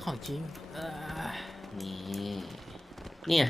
คือของจริงเอ้ยนี่ เนี่ย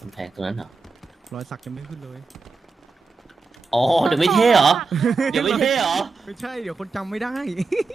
กำแพงตรงนั้นเหรอ รอยสักยังไม่ขึ้นเลย อ๋อ เดี๋ยวไม่เท่เหรอ เดี๋ยวไม่เท่เหรอ ไม่ใช่ เดี๋ยวคนจำไม่ได้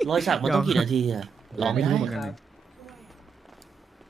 รอยสักมันต้องกี่นาทีอะลองไม่ไม่รู้ได้เหมือนกันเลย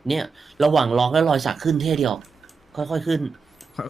เนี่ย ระหว่างลองแล้วรอยสักขึ้นเท่เดียว ค่อยๆขึ้น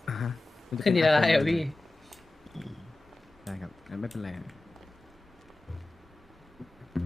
อ่าฮะมัจะขึ้นดีละไรเหรอพี่ ได้ครับงั้นไม่เป็นไรอ๋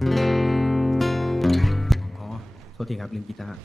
อโท ษทีครับลืมกีตาร์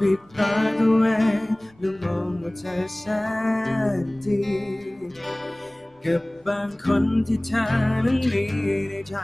ปิดตาตัวเองแล้วมองว่าเธอแสนดีกับบางคนที่เธอนั้นมีในใจ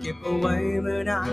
เก็บเอาไว้เมื่อนาน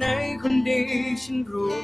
ในคนดีฉันรู้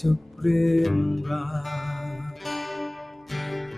ทุกเรื่องราว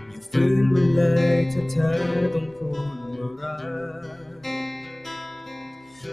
อย่าฝืนมันเลยถ้าเธอต้องพูดว่ารัก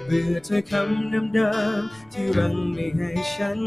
เบื่อถ้อยคำเดิมๆที่รั้งไม่ให้ฉัน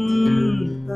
ไป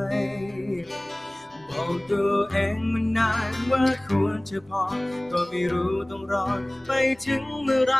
บอกตัวเองมานานว่าควรจะพอ ก็ไม่รู้ต้องรอไปถึงเมื่อไหร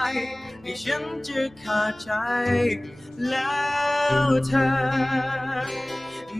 ที่ฉันจะขาดใจ แล้วเธอ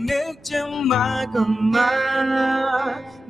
นึกจะมาก็มา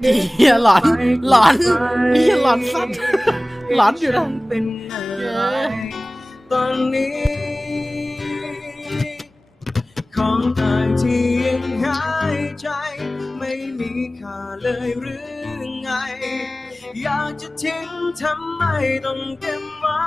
เฮียหลอนหลอนเฮียหลอนสัตว์หลอนอยู่นะเป็นอะไรตอนนี้ข องตางที่ยังหายใจ ไม่มีค่าเลยหรือไง อยากจะทิ้งทำไมต้องเก็บไว้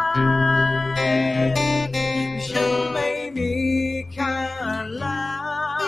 ฉันไม่มีค่าแล้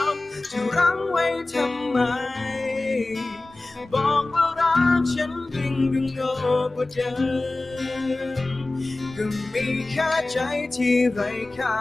วจะรั้งไว้ทำไม บอกว่ารักฉันยิ่งดึงโง่กว่าเดิม ก็มีแค่ใจที่ไร้ค่า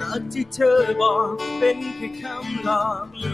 รักที่เธอบอกเป็นแค่คำหลอกล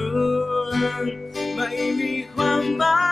วงไม่มีความหมา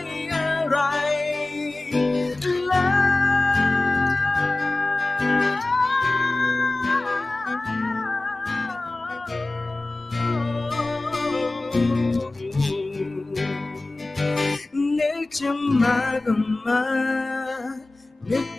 ยอะไรนึ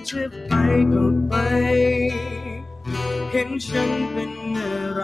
จะไปก็ไป เห็นฉันเป็นอะไร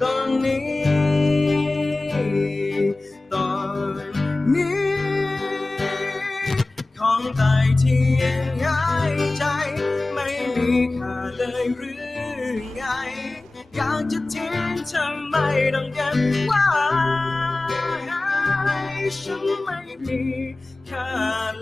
ตอนนี้ ตอนนี้ ของตายที่ยังหายใจ ไม่มีค่าเลยหรือไง อยากจะทิ้งทำไมต้องเก็บไว้ฉันไม่มีค่า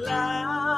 แล้ว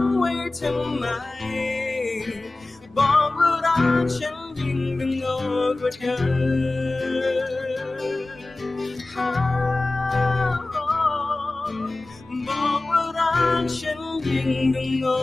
งไว้ทำไม บอกว่ารักฉันยิ่งดึงโง่กว่าเธอบอกว่ารักฉันยิ่งดึงโง่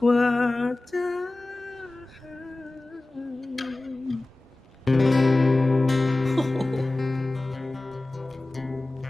กว่าเธอ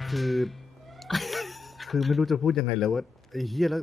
คือ คือไม่รู้จะพูดยังไงแล้วว่าไอ้เฮียแล้ว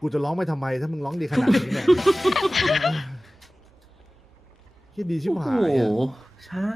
กูจะร้องไปทำไม ถ้ามึงร้องดีขนาดนี้เนี่ยเฮียดีชิบโอ้หาโหยอะใช่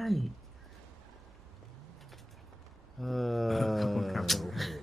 เอขอบคุณครับอ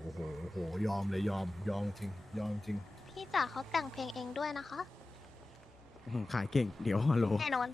โอ้โหโอ้โหยอมเลยยอม ยอมจริง ยอมจริง พี่จ๋าเขาแต่งเพลงเองด้วยนะคะผมขายเก่ง เดี๋ยวฮัลโหลแน่นอน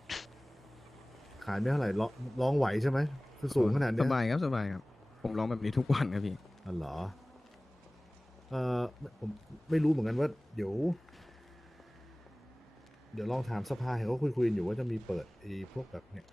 ขายไม่เท่าไหร่ร้องร้องไหวใช่ไหมคือสูงขนาดเนี้สยบายครับสบายครับ ผมร้องแบบนี้ทุกวันครับพี่ อ๋อเหรอ เออผมไม่รู้เหมือนกันว่า เดี๋ยว เดี๋ยวลองถามสภาเห็นเขาคุยคุยๆกันอยู่ว่าจะมีเปิดไอ้พวกแบบเนี่ย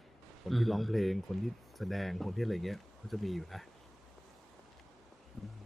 คนที่อืม ร้องเพลงคนที่แสดงคนที่อะไรเงี้ยเขาจะมีอยู่นะ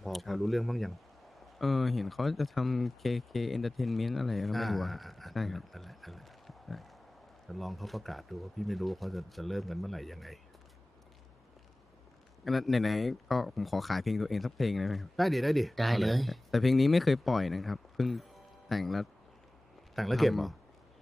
พอพอรู้เรื่องบ้างยังเออ เห็นเขาจะทำ KK Entertainment อะไรก็ไม่รู้อะ อ่าอ่าใช่ครับนั่นแหละนั่นแหละใช่ จะลองเขาประกาศดูว่าพี่ไม่รู้ว่าเขาจะจะเริ่มกันเมื่อไหร่ยังไง งั้นไหนๆก็ผมขอขายเพลงตัวเองสักเพลงได้ไหมครับได้ดิได้ดิได้เลย แต่เพลงนี้ไม่เคยปล่อยนะครับเพิ่งแต่งแล้วแต่งแล้วเก็บเหรอท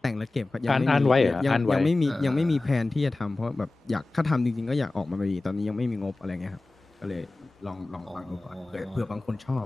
แต่งแล้วเก็บครับยัอ่านไม่อ่านมีไว้เหรอยังอ่านไว้ยังไม่มีอ่ายัยังไม่มีแผนที่จะทำเพราะแบบอยากถ้าทำจริงๆก็อยากออกมาพอดีตอนนี้ยังไม่มีงบอะไรเงี้ยครับ ก็เลยลองลองฟังดูก่อนเผื่อเผื่อบางคนชอบ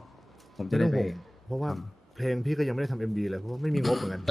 ผมจะไม่ได้ต้องไปห่วงเพราะว่าทเพลงพี่ก็ยังไม่ได้ทำเอ็มบีเลยเพราะว่าไม่มีงบเหมือนกัน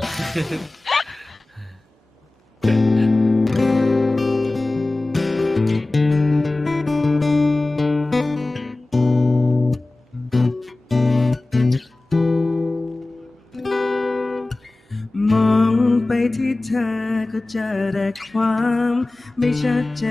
เจอแต่ความไม่ชัดเจ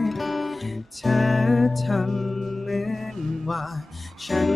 น เธอทำเหมือนว่า ฉัน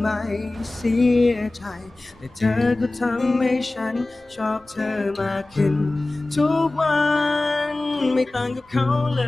ไม่เสียใจ แต่เธอก็ทำให้ฉันชอบเธอมากขึ้น ทุกวันไม่ต่างกับเขาเล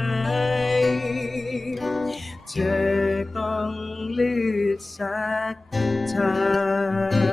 ย เธอต้องเลือกสักทาง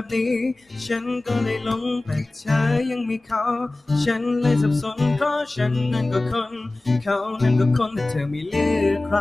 แบบนี้ ฉันก็เลยหลงแต่เธอยังมีเขา ฉันเลยสับสนเพราะฉันนั้นก็คน เขานั้นก็คนแต่เธอไม่เลือกใคร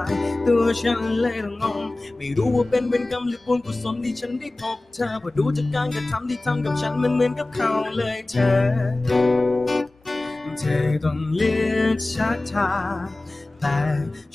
ตัวฉันเลยต้องงง ไม่รู้ว่าเป็นเวรกรรมหรือบุญกุศลที่ฉันได้พบเธอเพอดูจากการกระทำที่ทำกับฉันมันเหมือนกับเขาเลยเธอ เธอต้องเลือกชักทา แต่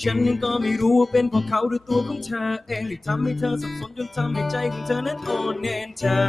ฉันยังก็ไม่รู้ว่าเป็นเพราะเขาหรือตัวของเธอเองที่ทำให้เธอสับสนจนทำให้ใจของเธอนั้นโอนเอ็นเธอ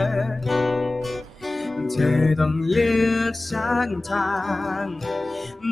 เธอต้องเลือกสักทาง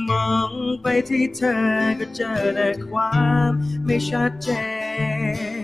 มองไปที่เธอก็เจอแต่ความไม่ชัดเจ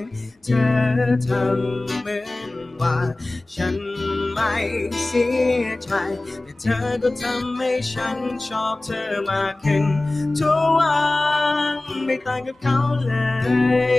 น เธอทำเหมือนว่าฉันไม่เสียใจแต่เธอก็ทำให้ฉันชอบเธอมากขึ้นทุกวัน ต่างกับเขาเล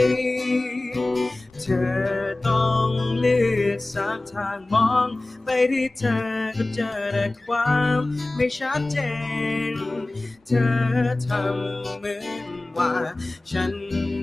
ย เธอต้องเลือกสักทางมอง ไปที่เธอก็เจอแต่ความไม่ชัดเจน เธอทำเหมือนว่าฉัน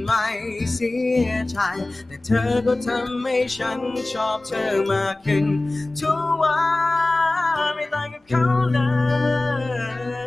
ไม่เสียใจแต่เธอก็ทำให้ฉันชอบเธอมากขึ้นทุกวันไม่ต่างกับเขาเล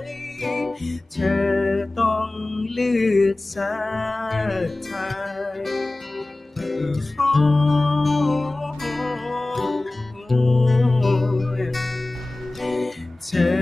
ย เธอ ลือกสักทางเธอ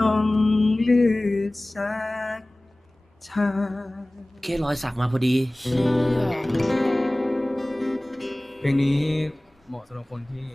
ต้องเลือกสักทางแค่รอยสักมาพอดีเชี่ยเพลงนี้เหมาะสำหรับคนที่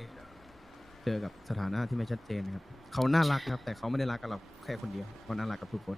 เจอกับสถานะที่ไม่ชัดเจนนะครับ เขาน่ารักครับ แต่เขาไม่ได้รักกับเราแค่คนเดียวเขาน่ารักกับทุกคน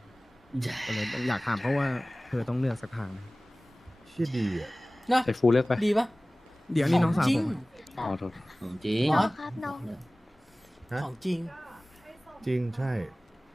ก็เลยอยากถามเพราะว่าเธอต้องเลือกสักทางนะเชี่ยดีอะนะใส่ฟูเลือกไปดีปะเดี๋ยวนี่น้องสาวจริผงมอ๋อโทษของจริงอ๋น้อองครับน้องฮะของจริง จริงใช่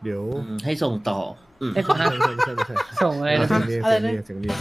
เดี๋ยวอืมให้ส่งต่ออืมไม่ใช่ไม่ใช่ไม่ใช่ส่งอะไรเสีนะยงเรียงอะไรเสียงนะเรียงเสียงเรียง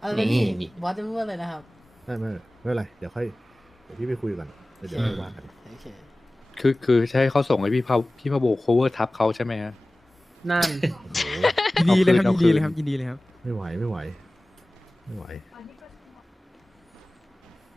อะไรนะพี่ บอสจะพูดอะไรนะครับ ไม่ไม่ไม่เป็นไร เดี๋ยวค่อยเดี๋ยวพี่ไปคุยก่อนแล้วเดี๋ยวค่อยว่ากัน โอเค คือคือใช้เขาส่งให้พี่พาพี่พาโบ cover ทับเขาใช่ไหมฮะ นั่นโอ้โหยินดีเลยครับเอายินคืนดีเลยครับยินดีเลยครับ ไม่ไหวไม่ไหว ไม่ไหว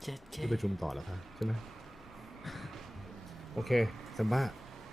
เจ็ดเคที่ประชุมต่อแล้วครับใช่ไหมโอเคซัมบ้า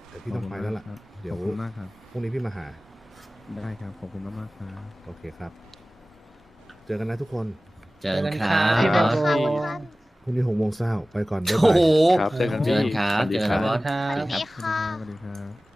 เดี๋ยวพี่ต้องไปแล้วล่ะครับเดี๋ยวขอบคุณมากครับพรุ่งนี้พี่มาหา ได้ครับขอบคุณมากมากๆครับ โอเคครับ เจอกันนะทุกคนเจอกันคเจอกันรัครับบขอบคุณท่านพรุ่งนี้หกโมงเช้าไปก่อนบ๊ายโอ้บายโหครับเจอกันเจอกันครับสวัสดีเจอกันครับบอสครัสบวัสดีค่ะสวัสดีครับ